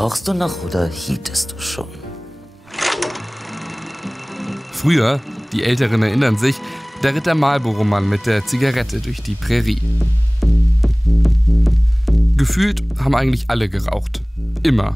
Rauchst du noch oder hietest du schon? Früher, die Älteren erinnern sich, da ritt der Marlboro-Mann mit der Zigarette durch die Prärie. Gefühlt haben eigentlich alle geraucht. Immer.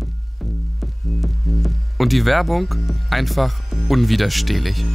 Und die Werbung einfach unwiderstehlich.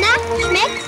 Na, schmeckt's?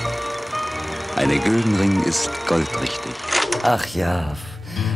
Eine Güldenring ist goldrichtig. Ach ja,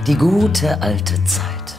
die gute alte Zeit.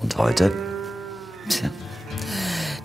Und heute? Tja,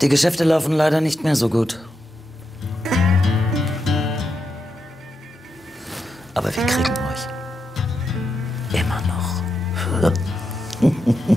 die Geschäfte laufen leider nicht mehr so gut. Aber wir kriegen euch. Immer noch.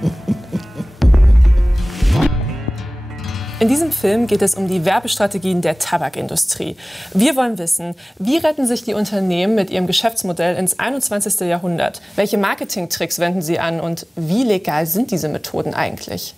In diesem Film geht es um die Werbestrategien der Tabakindustrie. Wir wollen wissen, wie retten sich die Unternehmen mit ihrem Geschäftsmodell ins 21. Jahrhundert? Welche Marketingtricks wenden sie an und wie legal sind diese Methoden eigentlich?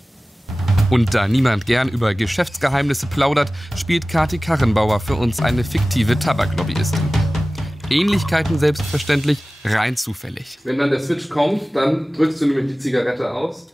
Und da niemand gern über Geschäftsgeheimnisse plaudert, spielt Kati Karrenbauer für uns eine fiktive Tabaklobbyistin. Ähnlichkeiten selbstverständlich, rein zufällig. Wenn dann der Switch kommt, dann drückst du nämlich die Zigarette aus.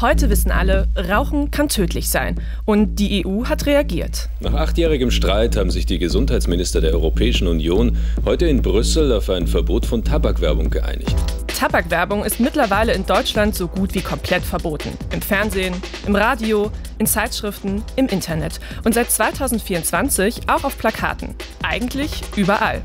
Heute wissen alle, Rauchen kann tödlich sein. Und die EU hat reagiert. Nach achtjährigem Streit haben sich die Gesundheitsminister der Europäischen Union heute in Brüssel auf ein Verbot von Tabakwerbung geeinigt. Tabakwerbung ist mittlerweile in Deutschland so gut wie komplett verboten. Im Fernsehen, im Radio, in Zeitschriften, im Internet und seit 2024 auch auf Plakaten. Eigentlich überall.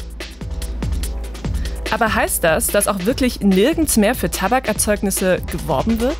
Aber heißt das, dass auch wirklich nirgends mehr für Tabakerzeugnisse geworben wird?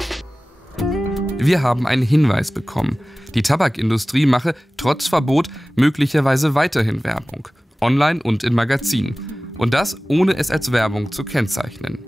Wir haben einen Hinweis bekommen. Die Tabakindustrie mache trotz Verbot möglicherweise weiterhin Werbung. Online und in Magazinen. Und das ohne es als Werbung zu kennzeichnen.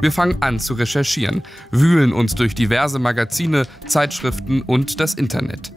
Wir fangen an zu recherchieren, wühlen uns durch diverse Magazine, Zeitschriften und das Internet.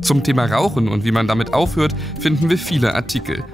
Zum Thema Rauchen und wie man damit aufhört, finden wir viele Artikel.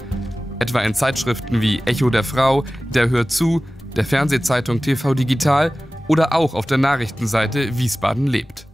Etwa in Zeitschriften wie Echo der Frau, Der Hört zu, der Fernsehzeitung TV Digital oder auch auf der Nachrichtenseite Wiesbaden lebt.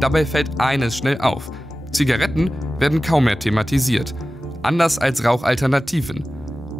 Dabei fällt eines schnell auf. Zigaretten werden kaum mehr thematisiert, anders als Rauchalternativen.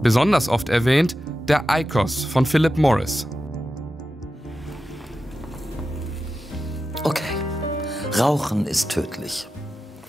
Besonders oft erwähnt der ICOS von Philip Morris. Okay, Rauchen ist tödlich.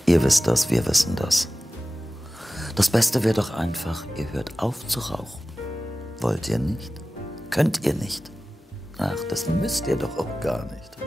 Ihr wisst das, wir wissen das. Das Beste wäre doch einfach, ihr hört auf zu rauchen. Wollt ihr nicht? Könnt ihr nicht? Ach, das müsst ihr doch auch gar nicht.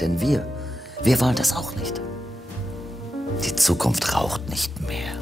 Denn wir, wir wollen das auch nicht. Die Zukunft raucht nicht mehr.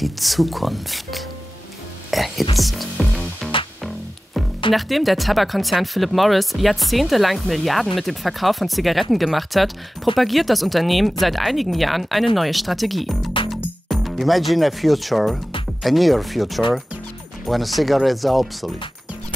Die Zukunft erhitzt. Nachdem der Tabakkonzern Philip Morris jahrzehntelang Milliarden mit dem Verkauf von Zigaretten gemacht hat, propagiert das Unternehmen seit einigen Jahren eine neue Strategie. Imagine a future, a near future, when cigarettes are obsolete.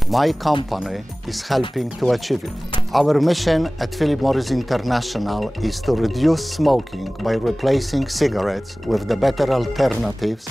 My company is helping to achieve it. Our mission at Philip Morris International is to reduce smoking by replacing cigarettes with the better alternatives.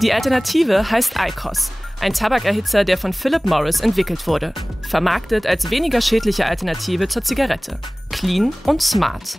Die Alternative heißt ICOS, ein Tabakerhitzer, der von Philip Morris entwickelt wurde. Vermarktet als weniger schädliche Alternative zur Zigarette. Clean und smart.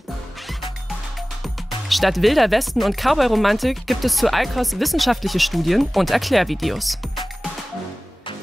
Statt wilder Westen und Cowboy-Romantik gibt es zu ICOS wissenschaftliche Studien und Erklärvideos.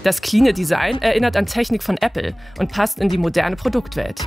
Das cleane Design erinnert an Technik von Apple und passt in die moderne Produktwelt.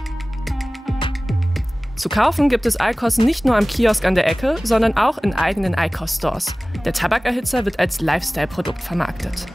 Zu kaufen gibt es ICOS nicht nur am Kiosk an der Ecke, sondern auch in eigenen ICOS-Stores. Der Tabakerhitzer wird als Lifestyle-Produkt vermarktet.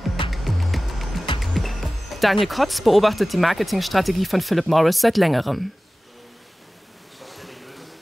Daniel Kotz beobachtet die Marketingstrategie von Philip Morris seit längerem.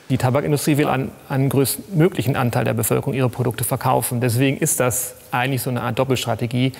Die Tabakindustrie will einen, einen größtmöglichen Anteil der Bevölkerung ihre Produkte verkaufen. Deswegen ist das eigentlich so eine Art Doppelstrategie.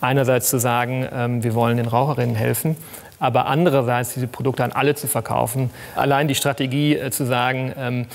Einerseits zu sagen, ähm, wir wollen den Raucherinnen helfen, aber andererseits diese Produkte an alle zu verkaufen. Allein die Strategie äh, zu sagen, ähm,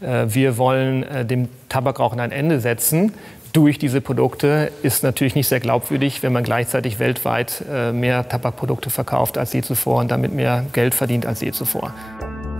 äh, wir wollen äh, dem Tabakrauchen ein Ende setzen, durch diese Produkte ist natürlich nicht sehr glaubwürdig, wenn man gleichzeitig weltweit äh, mehr Tabakprodukte verkauft als je zuvor und damit mehr Geld verdient als je zuvor.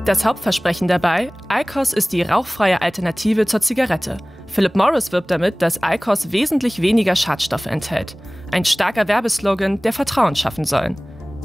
Das Hauptversprechen dabei, ICOS ist die rauchfreie Alternative zur Zigarette. Philip Morris wirbt damit, dass ICOS wesentlich weniger Schadstoffe enthält. Ein starker Werbeslogan, der Vertrauen schaffen soll.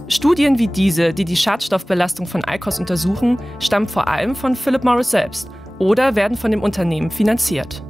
Studien wie diese, die die Schadstoffbelastung von ICOS untersuchen, stammen vor allem von Philip Morris selbst oder werden von dem Unternehmen finanziert.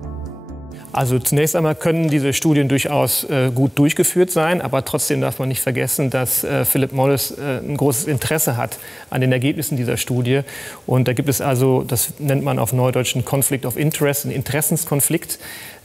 Also zunächst einmal können diese Studien durchaus äh, gut durchgeführt sein, aber trotzdem darf man nicht vergessen, dass äh, Philip Morris äh, ein großes Interesse hat an den Ergebnissen dieser Studie. Und da gibt es also, das nennt man auf Neudeutsch einen Conflict of Interest, einen Interessenskonflikt.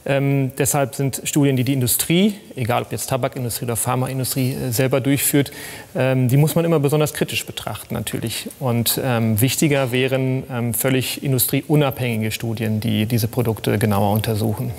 Ähm, deshalb sind Studien, die die Industrie, egal ob jetzt Tabakindustrie oder Pharmaindustrie, äh, selber durchführt, ähm, die muss man immer besonders kritisch betrachten natürlich. Und ähm, wichtiger wären ähm, völlig industrieunabhängige Studien, die diese Produkte genauer untersuchen.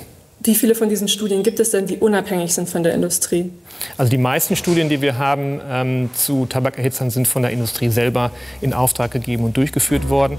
Wie viele von diesen Studien gibt es denn, die unabhängig sind von der Industrie? Also die meisten Studien, die wir haben ähm, zu Tabakerhitzern, sind von der Industrie selber in Auftrag gegeben und durchgeführt worden.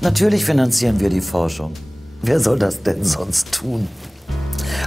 Natürlich finanzieren wir die Forschung. Wer soll das denn sonst tun?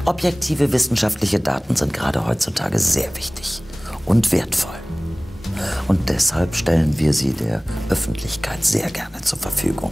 Objektive wissenschaftliche Daten sind gerade heutzutage sehr wichtig und wertvoll. Und deshalb stellen wir sie der Öffentlichkeit sehr gerne zur Verfügung.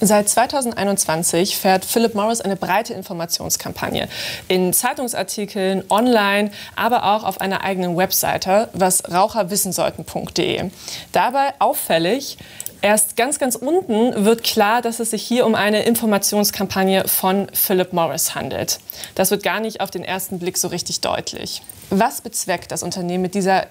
Seit 2021 fährt Philip Morris eine breite Informationskampagne in Zeitungsartikeln, online, aber auch auf einer eigenen Webseite, was Raucher sollten.de. Dabei auffällig, Erst ganz, ganz unten wird klar, dass es sich hier um eine Informationskampagne von Philip Morris handelt. Das wird gar nicht auf den ersten Blick so richtig deutlich. Was bezweckt das Unternehmen mit dieser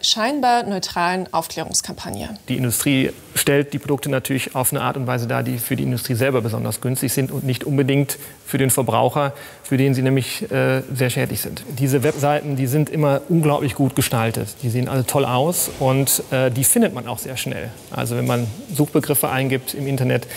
scheinbar neutralen Aufklärungskampagne? Die Industrie stellt die Produkte natürlich auf eine Art und Weise dar, die für die Industrie selber besonders günstig sind und nicht unbedingt für den Verbraucher, für den sie nämlich äh, sehr schädlich sind. Diese Webseiten, die sind immer unglaublich gut gestaltet. Die sehen alle toll aus und äh, die findet man auch sehr schnell. Also wenn man Suchbegriffe eingibt im Internet,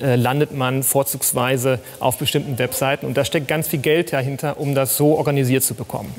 äh, landet man vorzugsweise auf bestimmten Webseiten und da steckt ganz viel Geld dahinter, um das so organisiert zu bekommen.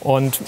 Und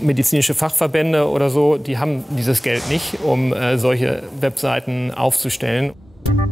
medizinische Fachverbände oder so, die haben dieses Geld nicht, um äh, solche Webseiten aufzustellen.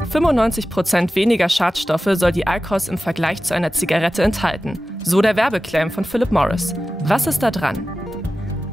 95 Prozent weniger Schadstoffe soll die Alkos im Vergleich zu einer Zigarette enthalten. So der Werbeclaim von Philip Morris. Was ist da dran?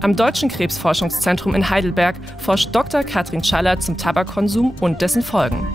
Am Deutschen Krebsforschungszentrum in Heidelberg forscht Dr. Katrin Schaller zum Tabakkonsum und dessen Folgen.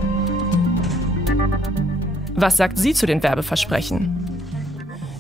Was sagt sie zu den Werbeversprechen?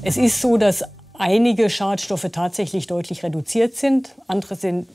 Es ist so, dass einige Schadstoffe tatsächlich deutlich reduziert sind, andere sind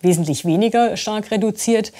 wesentlich weniger stark reduziert.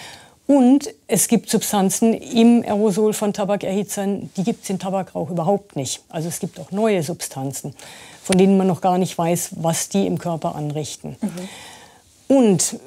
Und es gibt Substanzen im Aerosol von Tabakerhitzern, die gibt es in Tabakrauch überhaupt nicht. Also es gibt auch neue Substanzen, von denen man noch gar nicht weiß, was die im Körper anrichten. Mhm. Und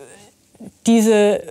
diese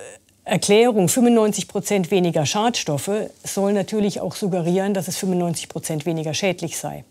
Erklärung 95 Prozent weniger Schadstoffe soll natürlich auch suggerieren, dass es 95 Prozent weniger schädlich sei.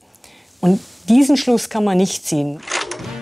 Und diesen Schluss kann man nicht ziehen.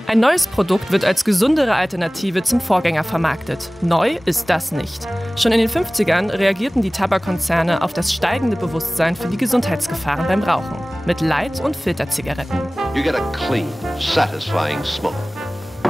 Ein neues Produkt wird als gesundere Alternative zum Vorgänger vermarktet. Neu ist das nicht. Schon in den 50ern reagierten die Tabakkonzerne auf das steigende Bewusstsein für die Gesundheitsgefahren beim Rauchen mit Light- und Filterzigaretten. You get a clean, satisfying smoke.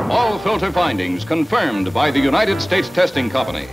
All filter findings confirmed by the United States Testing Company.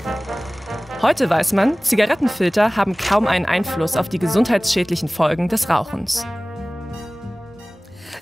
Heute weiß man, Zigarettenfilter haben kaum einen Einfluss auf die gesundheitsschädlichen Folgen des Rauchens.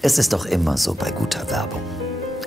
Es ist doch immer so bei guter Werbung.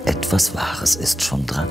Etwas Wahres ist schon dran.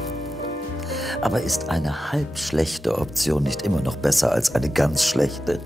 Aber ist eine halb schlechte Option nicht immer noch besser als eine ganz schlechte?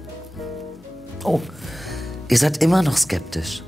Oh, ihr seid immer noch skeptisch.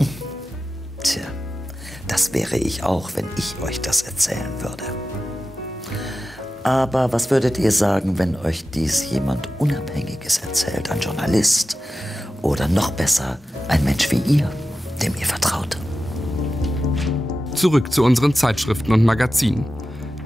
Tja, das wäre ich auch, wenn ich euch das erzählen würde. Aber was würdet ihr sagen, wenn euch dies jemand Unabhängiges erzählt, ein Journalist oder noch besser, ein Mensch wie ihr? Dem ihr vertraut. Zurück zu unseren Zeitschriften und Magazinen.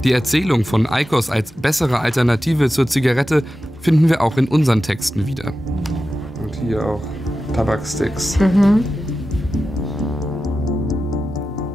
Die Erzählung von Eikos als bessere Alternative zur Zigarette finden wir auch in unseren Texten wieder. Und hier auch Tabaksticks. Mhm.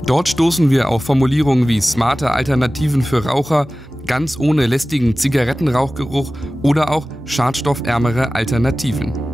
Dort stoßen wir auf Formulierungen wie smarte Alternativen für Raucher, ganz ohne lästigen Zigarettenrauchgeruch oder auch schadstoffärmere Alternativen.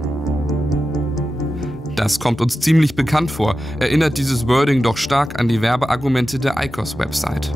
Das kommt uns ziemlich bekannt vor, erinnert dieses Wording doch stark an die Werbeargumente der ICOS-Website.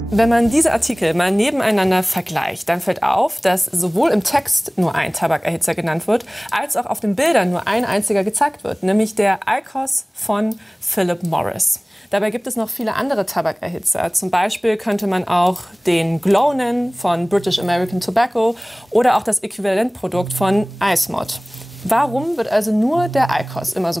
Wenn man diese Artikel mal nebeneinander vergleicht, dann fällt auf, dass sowohl im Text nur ein Tabakerhitzer genannt wird, als auch auf den Bildern nur ein einziger gezeigt wird, nämlich der ICOS von Philip Morris. Dabei gibt es noch viele andere Tabakerhitzer. Zum Beispiel könnte man auch den Glow nennen von British American Tobacco oder auch das Äquivalentprodukt von IceMod. Warum wird also nur der ICOS immer so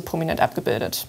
prominent abgebildet?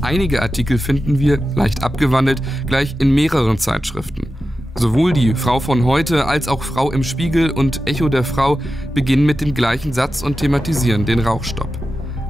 Einige Artikel finden wir, leicht abgewandelt, gleich in mehreren Zeitschriften. Sowohl die Frau von heute als auch Frau im Spiegel und Echo der Frau beginnen mit dem gleichen Satz und thematisieren den Rauchstopp.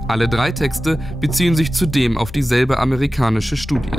Alle drei Texte beziehen sich zudem auf dieselbe amerikanische Studie.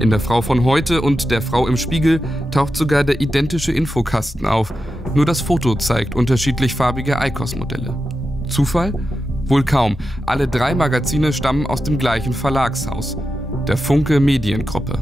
In der Frau von heute und der Frau im Spiegel taucht sogar der identische Infokasten auf, nur das Foto zeigt unterschiedlich farbige ICOS-Modelle. Zufall? Wohl kaum. Alle drei Magazine stammen aus dem gleichen Verlagshaus, der Funke Mediengruppe.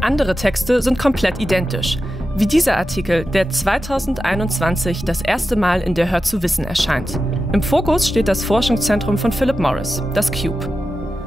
Andere Texte sind komplett identisch, wie dieser Artikel, der 2021 das erste Mal in der Hör zu Wissen erscheint. Im Fokus steht das Forschungszentrum von Philip Morris, das Cube.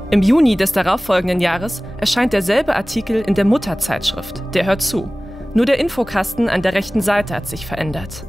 Im Juni des darauffolgenden Jahres erscheint derselbe Artikel in der Mutterzeitschrift, der Hör zu. Nur der Infokasten an der rechten Seite hat sich verändert.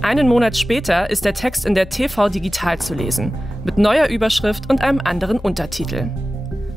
Einen Monat später ist der Text in der TV Digital zu lesen, mit neuer Überschrift und einem anderen Untertitel.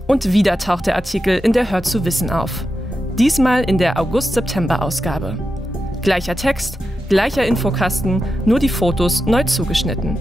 Und wieder taucht der Artikel in der Hör zu Wissen auf. Diesmal in der August-September-Ausgabe. Gleicher Text, gleicher Infokasten, nur die Fotos neu zugeschnitten.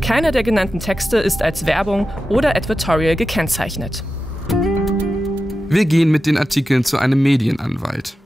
Keiner der genannten Texte ist als Werbung oder Advertorial gekennzeichnet. Wir gehen mit den Artikeln zu einem Medienanwalt.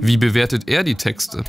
Wie bewertet er die Texte?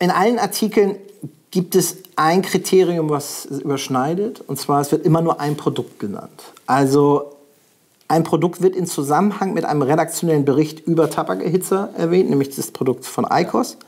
In allen Artikeln gibt es ein Kriterium, was überschneidet, und zwar es wird immer nur ein Produkt genannt. Also ein Produkt wird in Zusammenhang mit einem redaktionellen Bericht über Tabakerhitzer erwähnt, nämlich das Produkt von ICOS.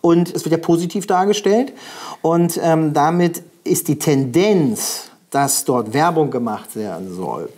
Und es wird ja positiv dargestellt. Und ähm, damit ist die Tendenz, dass dort Werbung gemacht werden soll,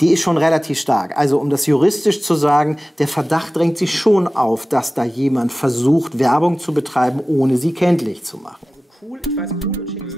die ist schon relativ stark. Also um das juristisch zu sagen, der Verdacht drängt sich schon auf, dass da jemand versucht, Werbung zu betreiben, ohne sie kenntlich zu machen.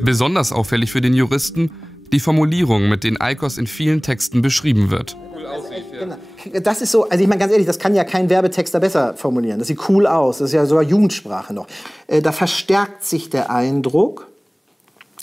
Besonders auffällig für den Juristen die Formulierung, mit den ICOS in vielen Texten beschrieben wird. Das ist so, also ich meine ganz ehrlich, das kann ja kein Werbetexter besser formulieren. Das sieht cool aus, das ist ja sogar Jugendsprache noch. Äh, da verstärkt sich der Eindruck,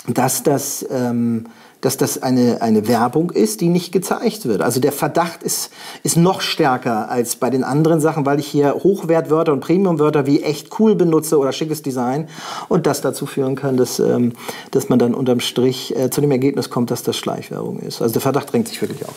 dass das ähm, dass das eine, eine Werbung ist, die nicht gezeigt wird. Also der Verdacht ist, ist noch stärker als bei den anderen Sachen, weil ich hier Hochwertwörter und Premiumwörter wie echt cool benutze oder schickes Design und das dazu führen kann, dass, ähm, dass man dann unterm Strich äh, zu dem Ergebnis kommt, dass das Schleichwerbung ist. Also der Verdacht drängt sich wirklich auf.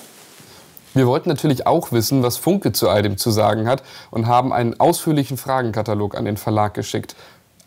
Wir wollten natürlich auch wissen, was Funke zu all dem zu sagen hat und haben einen ausführlichen Fragenkatalog an den Verlag geschickt.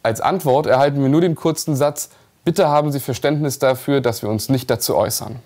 Als Antwort erhalten wir nur den kurzen Satz, Bitte haben Sie Verständnis dafür, dass wir uns nicht dazu äußern.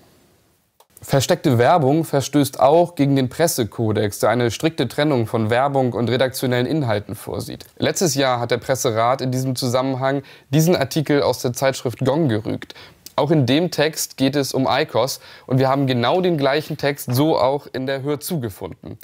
Versteckte Werbung verstößt auch gegen den Pressekodex, der eine strikte Trennung von Werbung und redaktionellen Inhalten vorsieht. Letztes Jahr hat der Presserat in diesem Zusammenhang diesen Artikel aus der Zeitschrift Gong gerügt. Auch in dem Text geht es um ICOS und wir haben genau den gleichen Text so auch in der Hör zu gefunden.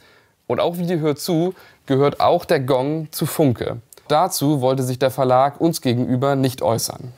Und auch wie die Hör zu gehört auch der Gong zu Funke. Dazu wollte sich der Verlag uns gegenüber nicht äußern.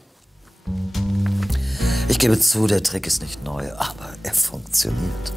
Ich gebe zu, der Trick ist nicht neu, aber er funktioniert.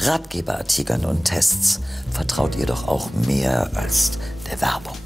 Ratgeberartikeln und Tests vertraut ihr doch auch mehr als der Werbung.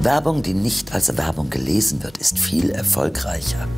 Werbung, die nicht als Werbung gelesen wird, ist viel erfolgreicher.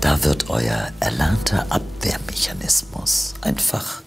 Da wird euer erlernter Abwehrmechanismus einfach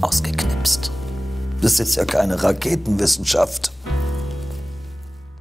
ausgeknipst. Das ist ja keine Raketenwissenschaft.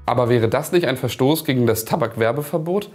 Aber wäre das nicht ein Verstoß gegen das Tabakwerbeverbot?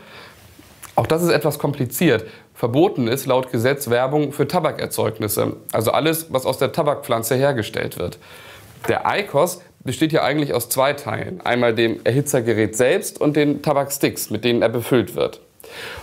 Auch das ist etwas kompliziert. Verboten ist laut Gesetz Werbung für Tabakerzeugnisse, also alles, was aus der Tabakpflanze hergestellt wird. Der ICOS besteht ja eigentlich aus zwei Teilen. Einmal dem Erhitzergerät selbst und den Tabaksticks, mit denen er befüllt wird.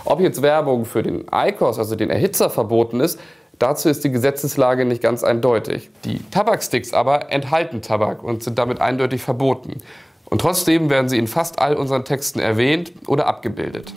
Ob jetzt Werbung für den ICOS, also den Erhitzer, verboten ist, dazu ist die Gesetzeslage nicht ganz eindeutig. Die Tabaksticks aber enthalten Tabak und sind damit eindeutig verboten. Und trotzdem werden sie in fast all unseren Texten erwähnt oder abgebildet.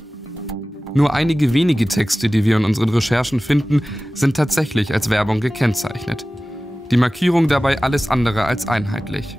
Nur einige wenige Texte, die wir in unseren Recherchen finden, sind tatsächlich als Werbung gekennzeichnet. Die Markierung dabei alles andere als einheitlich.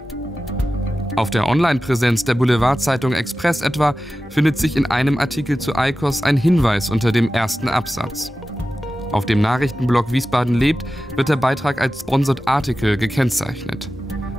Auf der Online-Präsenz der Boulevardzeitung Express etwa findet sich in einem Artikel zu ICOS ein Hinweis unter dem ersten Absatz. Auf dem Nachrichtenblog Wiesbaden lebt wird der Beitrag als Sponsored Article gekennzeichnet.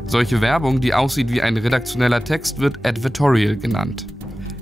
Solche Werbung, die aussieht wie ein redaktioneller Text, wird Advertorial genannt.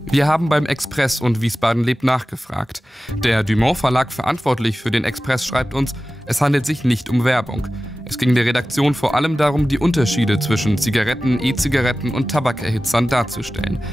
Wir haben beim Express und Wiesbaden lebt nachgefragt. Der Dumont Verlag verantwortlich für den Express schreibt uns, es handelt sich nicht um Werbung. Es ging der Redaktion vor allem darum, die Unterschiede zwischen Zigaretten, E-Zigaretten und Tabakerhitzern darzustellen.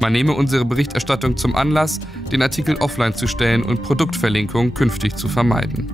Man nehme unsere Berichterstattung zum Anlass, den Artikel offline zu stellen und Produktverlinkungen künftig zu vermeiden.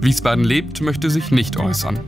Wiesbaden lebt möchte sich nicht äußern.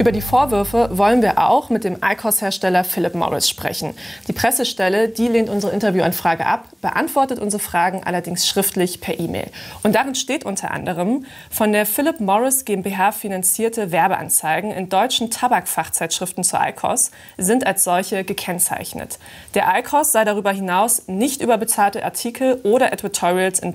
Über die Vorwürfe wollen wir auch mit dem ICOS-Hersteller Philip Morris sprechen. Die Pressestelle, die lehnt unsere Interviewanfrage ab, beantwortet unsere Fragen allerdings schriftlich per E-Mail. Und darin steht unter anderem, von der Philip Morris GmbH finanzierte Werbeanzeigen in deutschen Tabakfachzeitschriften zur ICOS sind als solche gekennzeichnet. Der ICOS sei darüber hinaus nicht über bezahlte Artikel oder Editorials in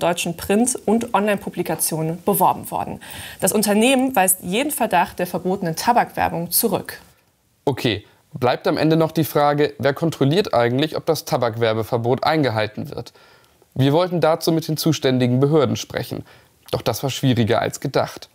deutschen Print- und Online-Publikationen beworben worden. Das Unternehmen weist jeden Verdacht der verbotenen Tabak Tabakwerbung zurück. Okay, bleibt am Ende noch die Frage, wer kontrolliert eigentlich, ob das Tabakwerbeverbot eingehalten wird? Wir wollten dazu mit den zuständigen Behörden sprechen. Doch das war schwieriger als gedacht.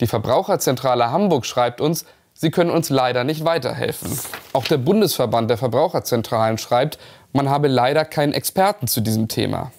Die Verbraucherzentrale Hamburg schreibt uns, sie können uns leider nicht weiterhelfen. Auch der Bundesverband der Verbraucherzentralen schreibt, man habe leider keinen Experten zu diesem Thema.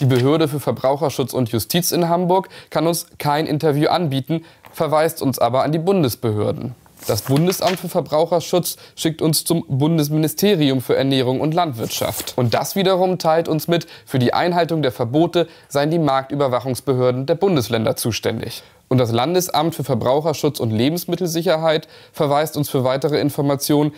Die Behörde für Verbraucherschutz und Justiz in Hamburg kann uns kein Interview anbieten, verweist uns aber an die Bundesbehörden. Das Bundesamt für Verbraucherschutz schickt uns zum Bundesministerium für Ernährung und Landwirtschaft. Und das wiederum teilt uns mit, für die Einhaltung der Verbote seien die Marktüberwachungsbehörden der Bundesländer zuständig. Und das Landesamt für Verbraucherschutz und Lebensmittelsicherheit verweist uns für weitere Informationen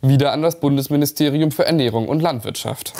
wieder an das Bundesministerium für Ernährung und Landwirtschaft.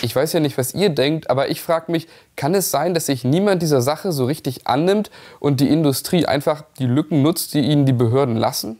Ich weiß ja nicht, was ihr denkt, aber ich frage mich, kann es sein, dass sich niemand dieser Sache so richtig annimmt und die Industrie einfach die Lücken nutzt, die ihnen die Behörden lassen?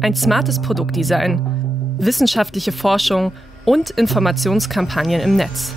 Ein smartes Produktdesign, wissenschaftliche Forschung und Informationskampagnen im Netz.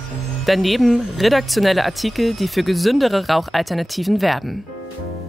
Daneben redaktionelle Artikel, die für gesündere Rauchalternativen werben.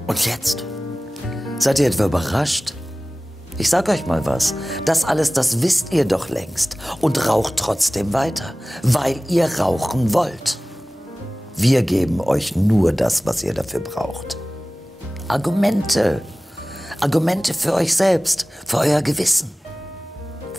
Und jetzt? Seid ihr etwa überrascht? Ich sag euch mal was. Das alles, das wisst ihr doch längst. Und raucht trotzdem weiter, weil ihr rauchen wollt. Wir geben euch nur das, was ihr dafür braucht. Argumente. Argumente für euch selbst, für euer Gewissen.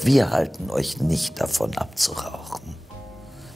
Wir halten euch nicht davon ab zu rauchen.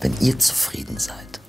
Wenn ihr zufrieden seid,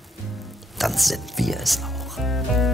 dann sind wir es auch.